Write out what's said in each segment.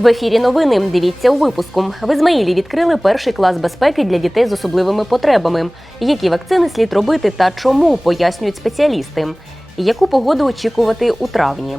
В ефірі новини дивіться у випуску. В Ізмаїлі відкрили перший клас безпеки для дітей з особливими потребами. Які вакцини слід робити та чому пояснюють спеціалісти. Яку погоду очікувати у травні?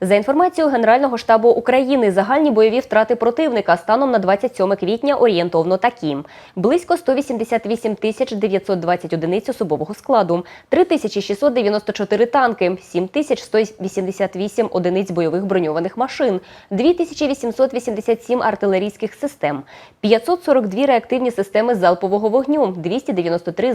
За інформацією Генерального штабу України, загальні бойові втрати противника станом на 27 квітня орієнтовно такі: близько 188 тисяч 920 одиниць особового складу, 3694 танки, 7188 одиниць бойових броньованих машин, 2887 артилерійських систем, 542 реактивні системи залпового вогню, 293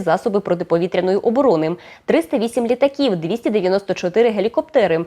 засоби протиповітряної оборони, 308 літаків, 294 гелікоптери,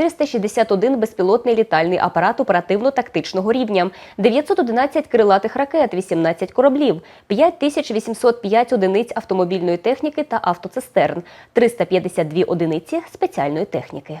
2461 безпілотний літальний апарат оперативно-тактичного рівня, 911 крилатих ракет, 18 кораблів, 5805 одиниць автомобільної техніки та автоцистерн, 352 одиниці спеціальної техніки.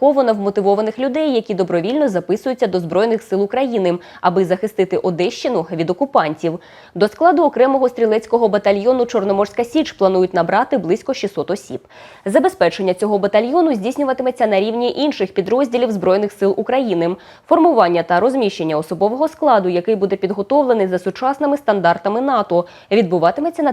на вмотивованих людей, які добровільно записуються до Збройних сил України, аби захистити Одещину від окупантів. До складу окремого стрілецького батальйону Чорноморська Січ планують набрати близько 600 осіб. Забезпечення цього батальйону здійснюватиметься на рівні інших підрозділів Збройних сил України. Формування та розміщення особового складу, який буде підготовлений за сучасними стандартами НАТО, відбуватиметься на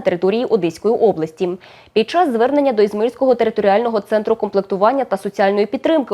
території Одеської області. Під час звернення до Ізмаїльського територіального центру комплектування та соціальної підтримки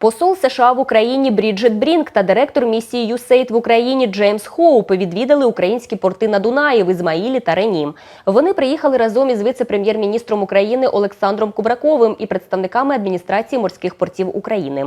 Посол США в Україні Бріджит Брінк та директор місії USAID в Україні Джеймс Хоуп відвідали українські порти на Дунаї в Ізмаїлі та Рені. Вони приїхали разом із віце-прем'єр-міністром України Олександром Кубраковим і представниками адміністрації морських портів України.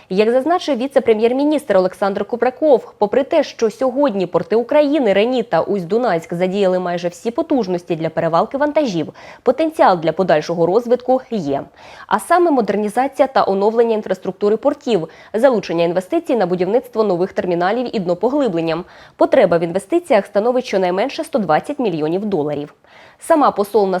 Як зазначив віце-прем'єр-міністр Олександр Кубраков, попри те, що сьогодні порти України, Рені та Усть-Дунайськ задіяли майже всі потужності для перевалки вантажів, потенціал для подальшого розвитку є. А саме модернізація та оновлення інфраструктури портів, залучення інвестицій на будівництво нових терміналів і днопоглибленням. Потреба в інвестиціях становить щонайменше 120 мільйонів доларів. Сама посол на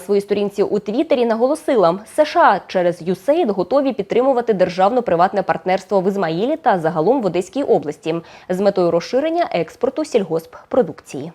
своїй сторінці у Твіттері наголосила, США через USAID готові підтримувати державно-приватне партнерство в Ізмаїлі та загалом в Одеській області з метою розширення експорту сільгосппродукції.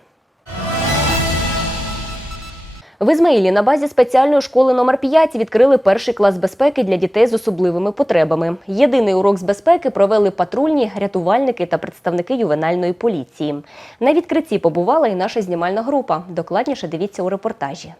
В Ізмаїлі на базі спеціальної школи номер 5 відкрили перший клас безпеки для дітей з особливими потребами. Єдиний урок з безпеки провели патрульні, рятувальники та представники ювенальної поліції. На відкритті побувала і наша знімальна група. Докладніше дивіться у репортажі.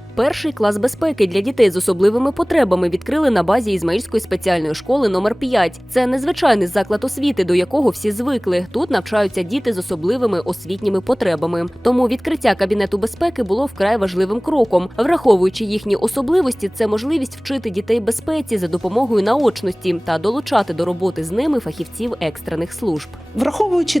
Перший клас безпеки для дітей з особливими потребами відкрили на базі Ізмаїльської спеціальної школи номер 5 Це незвичайний заклад освіти, до якого всі звикли. Тут навчаються діти з особливими освітніми потребами. Тому відкриття кабінету безпеки було вкрай важливим кроком. Враховуючи їхні особливості, це можливість вчити дітей безпеці за допомогою наочності та долучати до роботи з ними фахівців екстрених служб. Враховуючи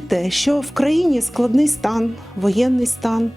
те, що в країні складний стан, воєнний стан,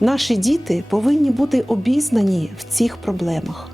наші діти повинні бути обізнані в цих проблемах.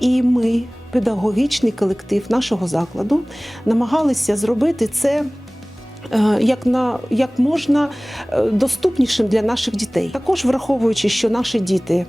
І ми, педагогічний колектив нашого закладу, намагалися зробити це. Е, Як на як можна е, доступнішим для наших дітей, також враховуючи, що наші діти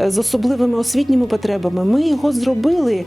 е, з особливими освітніми потребами, ми його зробили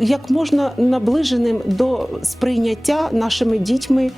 як можна наближеним до сприйняття нашими дітьми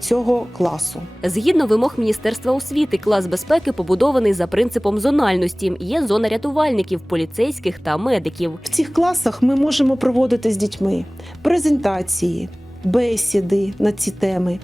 цього класу. Згідно вимог Міністерства освіти, клас безпеки побудований за принципом зональності. Є зона рятувальників, поліцейських та медиків. В цих класах ми можемо проводити з дітьми презентації. Бесіди на ці теми,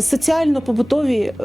соціально-побутові е,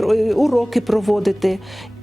е, уроки проводити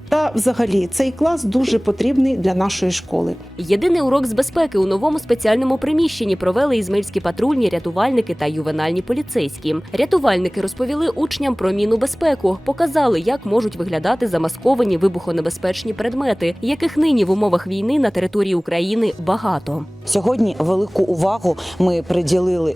Та взагалі цей клас дуже потрібний для нашої школи. Єдиний урок з безпеки у новому спеціальному приміщенні провели ізмельські патрульні, рятувальники та ювенальні поліцейські. Рятувальники розповіли учням про мінну безпеку, показали, як можуть виглядати замасковані вибухонебезпечні предмети, яких нині в умовах війни на території України багато. Сьогодні велику увагу ми приділили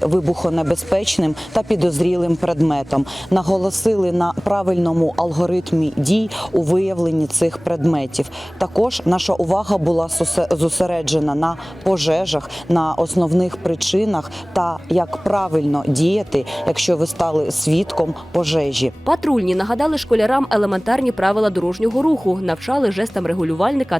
вибухонебезпечним та підозрілим предметам, наголосили на правильному алгоритмі дій у виявленні цих предметів. Також наша увага була зосереджена на пожежах, на основних причинах та як правильно діяти, якщо ви стали свідком пожежі. Патрульні нагадали школярам елементарні правила дорожнього руху, навчали жестам регулювальника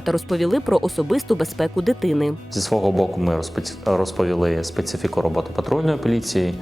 та розповіли про особисту безпеку дитини. Зі свого боку, ми розповіли специфіку роботи патрульної поліції,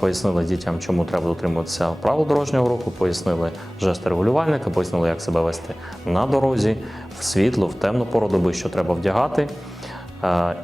пояснили дітям, чому треба дотримуватися правил дорожнього руху, пояснили жести регулювальника, пояснили, як себе вести на дорозі, в світло, в темну пору доби, що треба вдягати.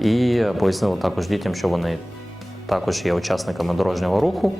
І пояснили також дітям, що вони також є учасниками дорожнього руху,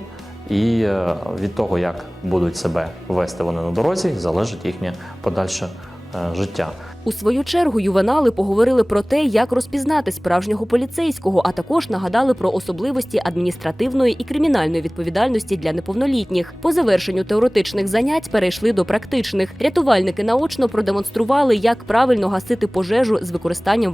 і е, від того, як будуть себе вести вони на дорозі, залежить їхнє подальше е, життя. У свою чергу ювенали поговорили про те, як розпізнати справжнього поліцейського, а також нагадали про особливості адміністративної і кримінальної відповідальності для неповнолітніх. По завершенню теоретичних занять перейшли до практичних. Рятувальники наочно продемонстрували, як правильно гасити пожежу з використанням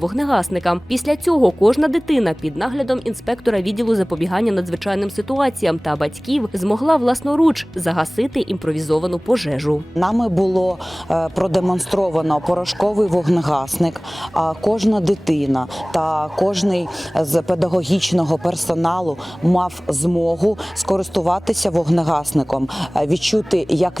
вогнегасника. Після цього кожна дитина під наглядом інспектора відділу запобігання надзвичайним ситуаціям та батьків змогла власноруч загасити імпровізовану пожежу. Нами було е, продемонстровано порошковий вогнегасник. А кожна дитина та кожний з педагогічного персоналу мав змогу скористуватися вогнегасником, е, відчути, як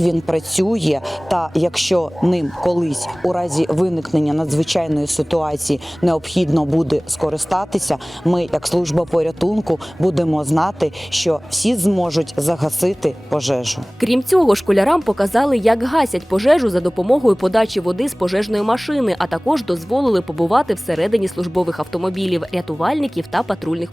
він працює, та якщо ним колись у разі виникнення надзвичайної ситуації необхідно буде скористатися, ми, як служба порятунку, будемо знати, що всі зможуть загасити пожежу. Крім цього, школярам показали, як гасять пожежу за допомогою подачі води з пожежної машини, а також дозволили побувати всередині службових автомобілів, рятувальників та патрульних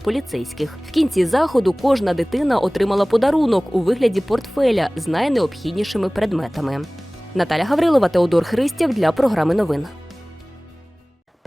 поліцейських. В кінці заходу кожна дитина отримала подарунок у вигляді портфеля з найнеобхіднішими предметами. Наталя Гаврилова, Теодор Христєв для програми новин.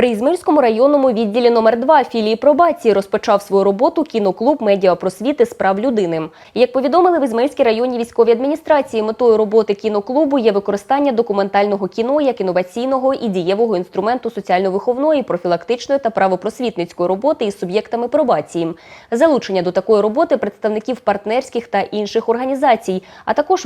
При Ізмельському районному відділі номер 2 філії пробації розпочав свою роботу кіноклуб медіапросвіти з прав людини. Як повідомили в Ізмельській районній військовій адміністрації, метою роботи кіноклубу є використання документального кіно як інноваційного і дієвого інструменту соціально-виховної, профілактичної та правопросвітницької роботи із суб'єктами пробації, залучення до такої роботи представників партнерських та інших організацій, а також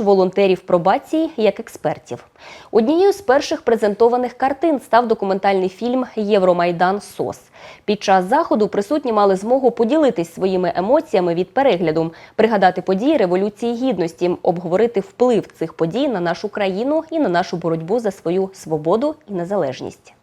волонтерів пробації як експертів. Однією з перших презентованих картин став документальний фільм Євромайдан СОС. Під час заходу присутні мали змогу поділитись своїми емоціями від перегляду, пригадати події Революції Гідності, обговорити вплив цих подій на нашу країну і на нашу боротьбу за свою свободу і незалежність.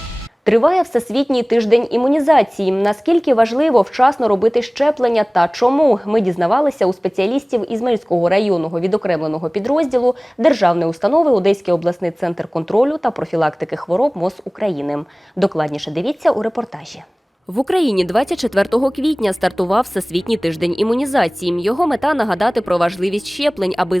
Триває всесвітній тиждень імунізації. Наскільки важливо вчасно робити щеплення та чому ми дізнавалися у спеціалістів Ізмельського районного відокремленого підрозділу Державної установи Одеський обласний центр контролю та профілактики хвороб МОЗ України. Докладніше дивіться у репортажі. В Україні 24 квітня стартував Всесвітній тиждень імунізації. Його мета нагадати про важливість щеплень, аби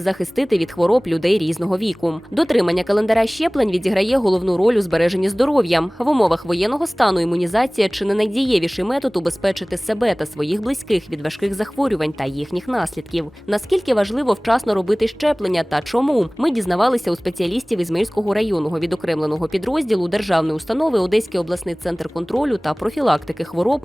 захистити від хвороб людей різного віку. Дотримання календаря щеплень відіграє головну роль у збереженні здоров'я. В умовах воєнного стану імунізація чи не найдієвіший метод убезпечити себе та своїх близьких від важких захворювань та їхніх наслідків. Наскільки важливо вчасно робити щеплення та чому ми дізнавалися у спеціалістів Ізмельського районного відокремленого підрозділу Державної установи Одеський обласний центр контролю та профілактики хвороб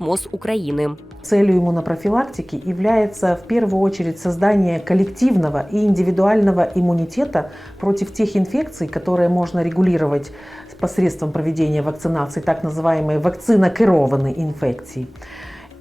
МОЗ України. Целью иммунопрофилактики является в первую очередь создание коллективного и индивидуального иммунитета против тех инфекций, которые можно регулировать посредством проведения вакцинации, так называемые вакцинокерованные инфекции,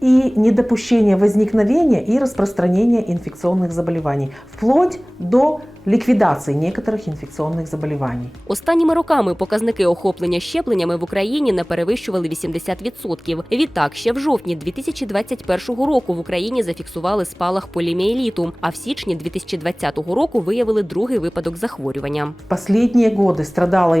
и недопущение возникновения и распространения инфекционных заболеваний, вплоть до ликвидации некоторых инфекционных заболеваний. Останніми роками показники охоплення щепленнями в Україні не перевищували 80%. Відтак, ще в жовтні 2021 року в Україні зафіксували спалах поліміеліту, а в січні 2020 року виявили другий випадок захворювання. В последние годы страдала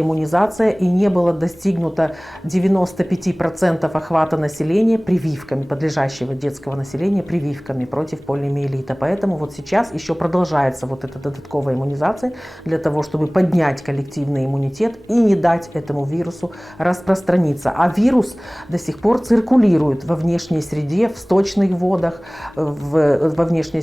иммунизация и не было достигнуто 95% охвата населения прививками, подлежащего детского населения прививками против полиомиелита. Поэтому вот сейчас еще продолжается вот эта додатковая иммунизация для того, чтобы поднять коллективный иммунитет и не дать этому вирусу распространиться. А вирус до сих пор циркулирует во внешней среде, в сточных водах, в, во внешней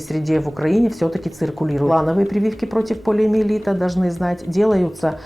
среде в Украине все-таки циркулирует. Плановые прививки против полиомиелита, должны знать, делаются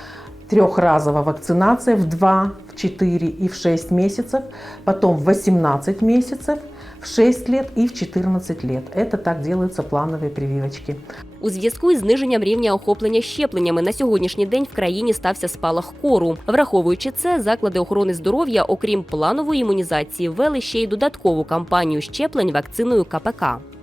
трехразовая вакцинация в 2, в 4 и в 6 месяцев, потом в 18 месяцев, в 6 лет и в 14 лет. Это так делаются плановые прививочки. У зв'язку із зниженням рівня охоплення щепленнями на сьогоднішній день в країні стався спалах кору. Враховуючи це, заклади охорони здоров'я, окрім планової імунізації, ввели ще й додаткову кампанію щеплень вакциною КПК.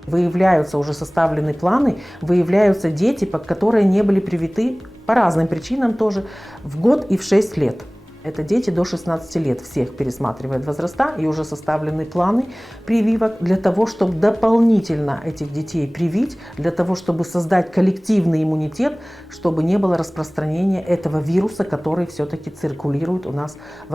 Выявляются уже составлены планы, выявляются дети, по- которые не были привиты по разным причинам тоже в год и в 6 лет. Это дети до 16 лет, всех пересматривает возраста, и уже составлены планы прививок для того, чтобы дополнительно этих детей привить, для того, чтобы создать коллективный иммунитет, чтобы не было распространения этого вируса, который все-таки циркулирует у нас в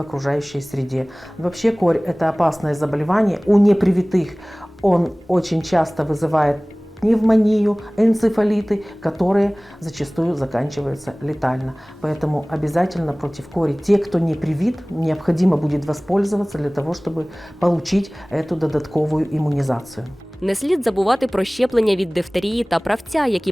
окружающей среде. Вообще корь – это опасное заболевание. У непривитых он очень часто вызывает пневмонию, энцефалиты, которые зачастую заканчиваются летально. Поэтому обязательно против кори те, кто не привит, необходимо будет воспользоваться для того, чтобы получить эту додатковую иммунизацию. Не слід забувати про щеплення від дифтерії та правця, які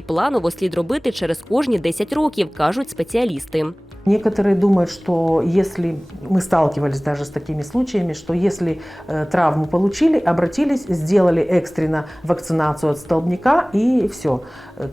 планово слід робити через кожні 10 років, кажуть спеціалісти. Некоторые думают, что если мы сталкивались даже с такими случаями, что если э, травму получили, обратились, сделали экстренно вакцинацию от столбняка и все,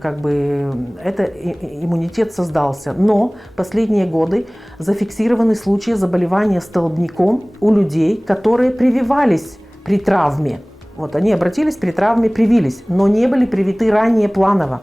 как бы э, это иммунитет создался. Но последние годы зафиксированы случаи заболевания столбняком у людей, которые прививались при травме. Вот они обратились при травме, привились, но не были привиты ранее планово.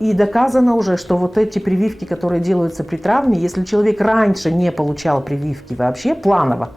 И доказано уже, что вот эти прививки, которые делаются при травме, если человек раньше не получал прививки вообще планово,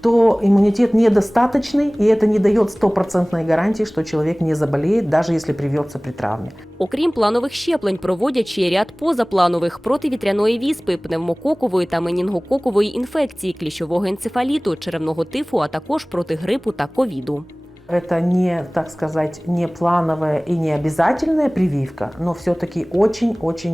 то иммунитет недостаточный, и это не дает стопроцентной гарантии, что человек не заболеет, даже если привьется при травме. Окрім планових щеплень, проводять ще й ряд позапланових проти вітряної віспи, пневмококової та менінгококової інфекції, кліщового енцефаліту, черевного тифу, а також проти грипу та ковіду. Это не, так сказать, не плановая и не обязательная прививка, но все-таки очень-очень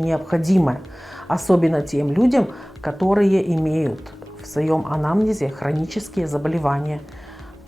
необходимая, особенно тем людям, которые имеют в своем анамнезе хронические заболевания,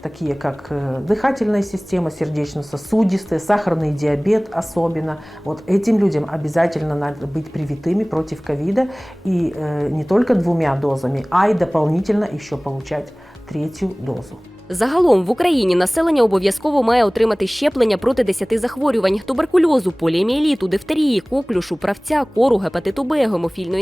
такие как э, дыхательная система, сердечно-сосудистая, сахарный диабет особенно. Вот этим людям обязательно надо быть привитыми против ковида и э, не только двумя дозами, а и дополнительно еще получать третью дозу. Загалом в Україні населення обов'язково має отримати щеплення проти 10 захворювань: туберкульозу, поліоміеліту, дифтерії, коклюшу, правця, кору, гепатиту Б, гемофільної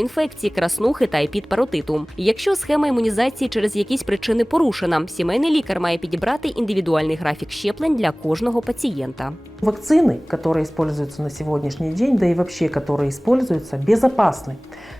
інфекції, краснухи та епідпаротиту. Якщо схема імунізації через якісь причини порушена, сімейний лікар має підібрати індивідуальний графік щеплень для кожного пацієнта. Вакцины, которые используются на сегодняшний день, да и вообще которые используются, безопасны.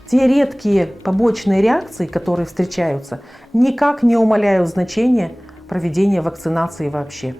Те редкие побочные реакции, которые встречаются, никак не умаляют значение Проведения вакцинации вообще.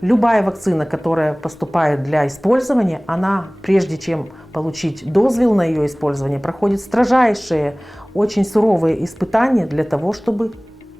Любая вакцина, которая поступает для использования, она, прежде чем получить дозвел на ее использование, проходит строжайшие, очень суровые испытания для того, чтобы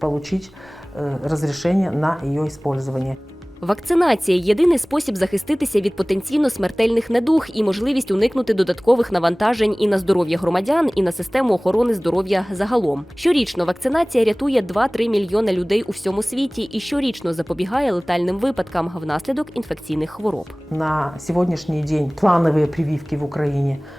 получить э, разрешение на ее использование. Вакцинація єдиний спосіб захиститися від потенційно смертельних недуг і можливість уникнути додаткових навантажень і на здоров'я громадян, і на систему охорони здоров'я загалом. Щорічно вакцинація рятує 2-3 мільйони людей у всьому світі і щорічно запобігає летальним випадкам внаслідок інфекційних хвороб. На сегодняшний день плановые прививки в Украине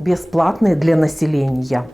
бесплатные для населения.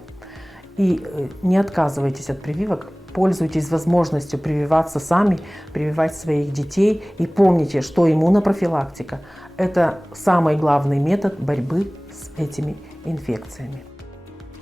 И э, не отказывайтесь от прививок, пользуйтесь возможностью прививаться сами, прививать своих детей. И помните, что иммунопрофилактика – это самый главный метод борьбы с этими инфекциями.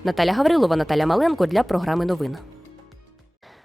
Наталя Гаврилова, Наталя Маленко для програми новин.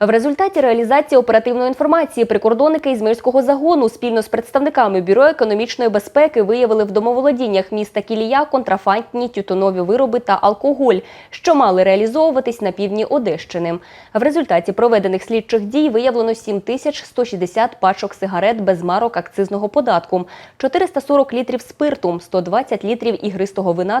В результаті реалізації оперативної інформації прикордонники Ізмирського загону спільно з представниками Бюро економічної безпеки виявили в домоволодіннях міста Кілія контрафактні тютюнові вироби та алкоголь, що мали реалізовуватись на півдні Одещини. В результаті проведених слідчих дій виявлено 7160 пачок сигарет без марок акцизного податку, 440 літрів спирту, 120 літрів ігристого вина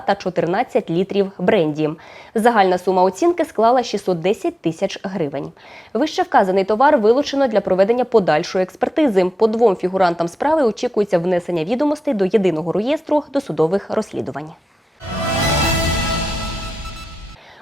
та 14 літрів бренді. Загальна сума оцінки склала 610 тисяч гривень. Вище вказаний товар вилучено для проведення подальшої експертизи. По двом фігурантам справи очікується внесення відомостей до єдиного реєстру досудових розслідувань.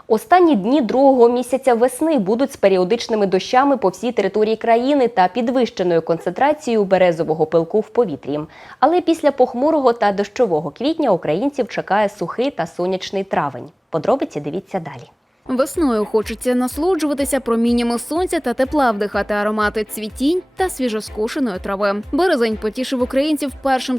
Останні дні другого місяця весни будуть з періодичними дощами по всій території країни та підвищеною концентрацією березового пилку в повітрі. Але після похмурого та дощового квітня українців чекає сухий та сонячний травень. Подробиці дивіться далі. Весною хочеться насолоджуватися проміннями сонця та тепла, вдихати аромати цвітінь та свіжоскошеної трави. Березень потішив українців першим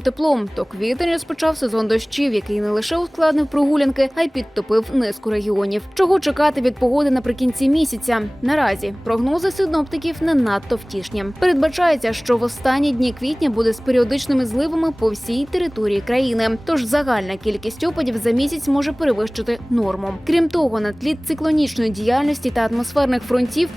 теплом. То квітень розпочав сезон дощів, який не лише ускладнив прогулянки, а й підтопив низку регіонів. Чого чекати від погоди наприкінці місяця? Наразі прогнози синоптиків не надто втішні. Передбачається, що в останні дні квітня буде з періодичними зливами по всій території країни. Тож загальна кількість опадів за місяць може перевищити норму. Крім того, на тлі циклонічної діяльності та атмосферних фронтів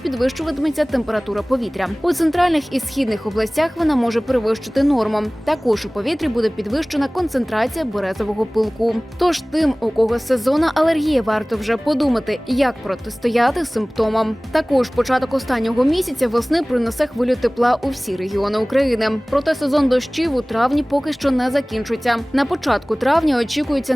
підвищуватиметься температура повітря. У центральних і східних областях вона може перевищити норму. Також у повітрі буде підвищена концентрація березового пилку. Тож тим, у кого сезонна алергія, варто вже подумати, як протистояти симптомам. Також початок останнього місяця весни принесе хвилю тепла у всі регіони України. Проте сезон дощів у травні поки що не закінчується. На початку травня очікуються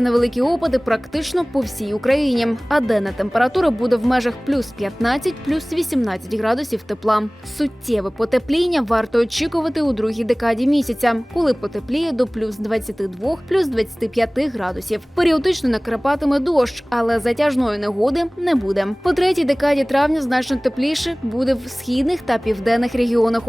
невеликі опади практично по всій Україні, а денна температура буде в межах плюс 15, плюс 18 градусів тепла. Суттєве потепління варто очікувати у другій декаді місяця, коли потепліє до плюс 22, плюс 25 градусів. Періодично накрапатиме дощ, але затяжної негоди не буде. У третій декаді травня значно тепліше буде в східних та південних регіонах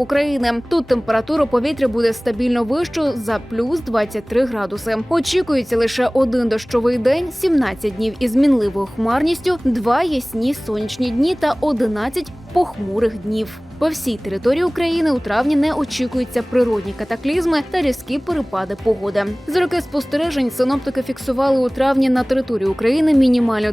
України. Тут температура повітря буде стабільно вищою за плюс 23 градуси. Очікується лише один дощовий день, 17 днів із мінливою хмарністю, два ясні сонячні дні та 11 похмурих днів. По всій території України у травні не очікуються природні катаклізми та різкі перепади погоди. За роки спостережень синоптики фіксували у травні на території України мінімальну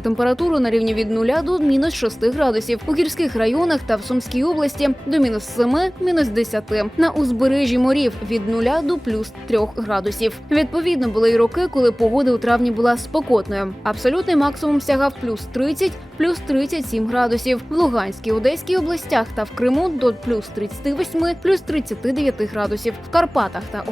температуру на рівні від 0 до мінус 6 градусів. У гірських районах та в Сумській області до мінус 7, мінус 10. На узбережжі морів від 0 до плюс 3 градусів. Відповідно, були й роки, коли погода у травні була спокотною. Абсолютний максимум сягав плюс 30, плюс 37 градусів. В Луганській, Одеській областях та в Криму до плюс 38, плюс 39 градусів. В Карпатах та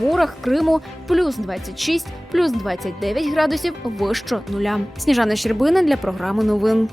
горах Криму плюс 26, плюс 29 градусів вище нуля. Сніжана Щербина для програми новин.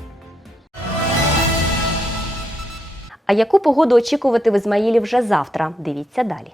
А яку погоду очікувати в Ізмаїлі вже завтра? Дивіться далі.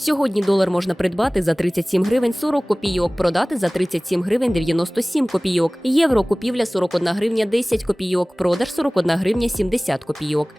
Сьогодні долар можна придбати за 37 гривень 40 копійок, продати за 37 гривень 97 копійок. Євро купівля 41 гривня 10 копійок, продаж 41 гривня 70 копійок.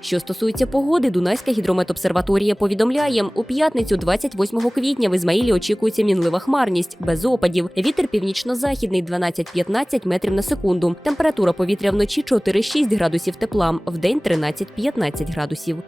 Що стосується погоди, Дунайська гідрометобсерваторія повідомляє, у п'ятницю 28 квітня в Ізмаїлі очікується мінлива хмарність, без опадів. Вітер північно-західний 12-15 метрів на секунду. Температура повітря вночі 4-6 градусів тепла, вдень 13-15 градусів.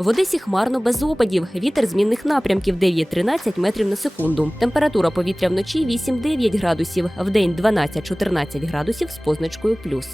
В Одесі хмарно без опадів. Вітер змінних напрямків 9-13 метрів на секунду. Температура повітря вночі 8-9 градусів, вдень 12-14 градусів з позначкою плюс.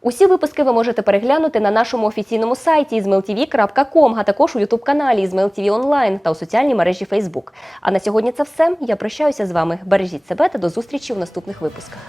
Усі випуски ви можете переглянути на нашому офіційному сайті izmailtv.com, а також у ютуб-каналі IzmailTV Онлайн та у соціальній мережі Facebook. А на сьогодні це все. Я прощаюся з вами. Бережіть себе та до зустрічі у наступних випусках.